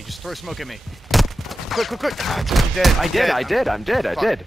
me. Just throw smoke at me. Quick, quick, quick. Ah, it's- you're dead. I You're did, dead. I did, I'm dead, I did.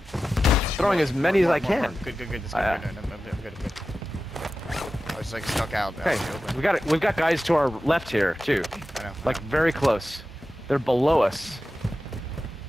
Throwing as many as I More, more, more. can. Good, good, good. This is Ah, yeah. good. No, no, no, I'm good, I'm good. I was like stuck out. out Okay, in the open. we got it. We've got guys to our left here too, I know. I like know. very close. They're below us.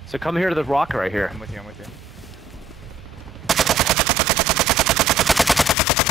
So come here to the rock right here. I'm with you. I'm with you.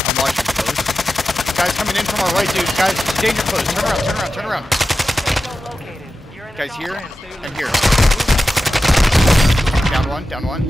I'm watching close. Guys coming in from our right, dude. Guys, danger close. Turn around. Turn around. Turn around. Guys here and here. Down one. Down one.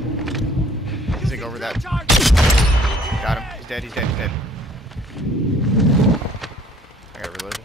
He's like over that. Got him. He's dead. He's dead. He's dead. I got reloaded.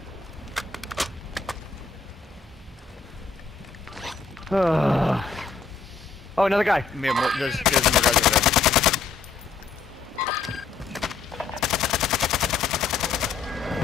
oh, another guy. Yeah, there's, there's more guys over there.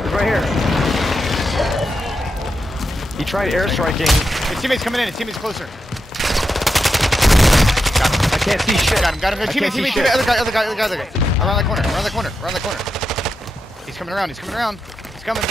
He's right here. He tried airstriking. His teammate's coming in. His teammate's closer. I can't see shit. Got him, got him. I Teammate, teammate, teammate. Other guy, other guy, other guy, other guy. Around that corner, around that corner, around that corner. He's coming around, he's coming around. He's coming.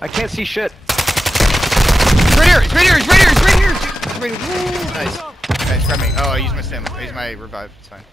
I can't see shit. He's right here, he's right here, he's right here, he's right here. He's right here. Woo, nice. Nice, grab me. Oh, I used my stim. I used my revive. It's fine.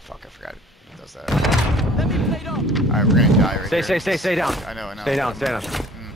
Fuck, I forgot it. Does that. Alright, we're gonna die right Stay, here. stay, stay, stay down. I know, I know. Stay down, stay down. Mm.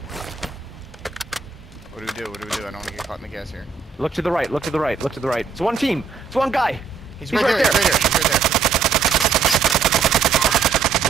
What do we do? What do we do? I don't want to get caught in the gas here. Look to the right, look to the right, look to the right. It's one team. It's one guy. He's, He's right, right there, there. He's right there. He's right there.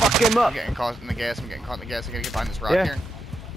Fuck him up. I'm getting caught in the gas. I'm getting caught in the gas. I gotta get behind this rock Yeah. here.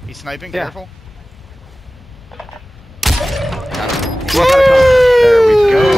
He's sniping. Yeah. Careful. We gotta come. There we go.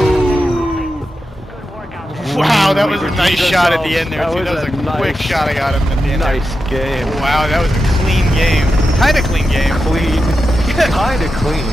Wow, that was a nice redeemed shot at the end there, That too. was That was a a quick shot I got him at the end. there. Nice game. Wow, that was a clean game. Kind of clean game. Clean. Kinda clean.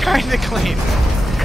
Kind of clean.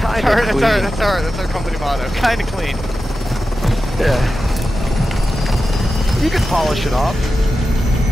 Kinda That's our, that's, clean. our, that's, our, that's our company motto. Kind of clean. Yeah. You could polish it off.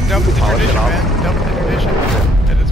Dump the Polish tradition, man. Dump the tradition. That is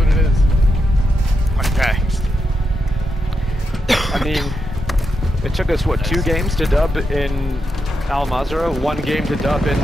it took us what two games to dub in Al Mazrah, one game to dub in.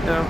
You know,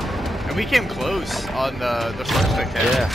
And we came close on the, the first attempt. yeah.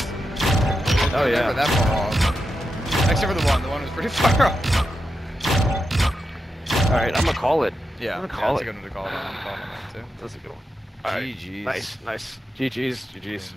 Oh yeah. that far off. Except for the one. The one was pretty far off. All right, I'm gonna call it. Yeah, I'm gonna yeah, call that's it. a good one to call it. I'm gonna call it that too. That's a good one. GG's. Nice, nice. GG's, GG's. Mm.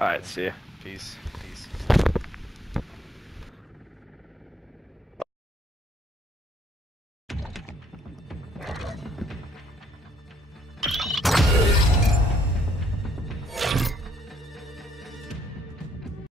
All right, see ya. Peace.